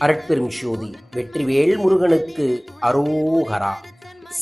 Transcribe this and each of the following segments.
அரட்பெரும் ஜோதி வெற்றிவேல் முருகனுக்கு அரோகரா.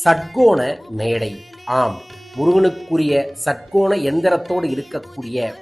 சட்கோண மேடை ஆம். முருகனுக்குரிய சட்கோண எந்திரத்தோடு இருக்கக்கூடிய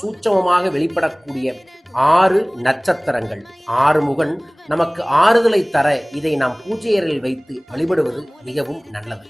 சூட்சமமாக வெளிப்படக்கூடிய ஆறு நட்சத்திரங்கள். ஆறு முகன் நமக்கு ஆறுதலை தர இதை நாம் பூஜை வைத்து வழிபடுவது மிகவும் நல்லது.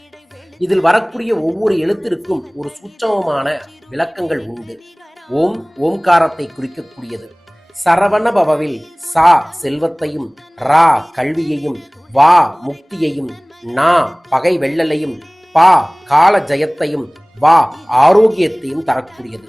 இதில் வரக்கூடிய ஒவ்வொரு எழுத்திற்கும் ஒரு சூட்சமமான விளக்கங்கள் உண்டு. ஓம் ஓம்காரத்தை குறிக்கக்கூடியது. சரவண பவவில் சா செல்வத்தையும் ரா கல்வியையும் வா முக்தியையும் நா பகை வெள்ளலையும் பா கால ஜெயத்தையும் வா ஆரோக்கியத்தையும் தரக்கூடியது.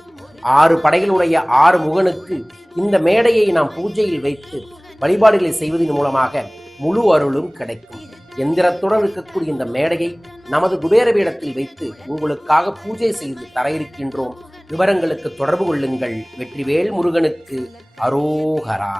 ஆறு படைகளுடைய ஆறு முகனுக்கு இந்த மேடையை நாம் பூஜையில் வைத்து வழிபாடுகளை செய்வதன் மூலமாக முழு அருளும் கிடைக்கும். எந்திரத்துடன் இருக்கக்கூடிய இந்த மேடையை நமது குபேர பீடத்தில் வைத்து உங்களுக்காக பூஜை செய்து தர இருக்கின்றோம் விவரங்களுக்கு தொடர்பு கொள்ளுங்கள். வெற்றிவேல் முருகனுக்கு அரோகரா.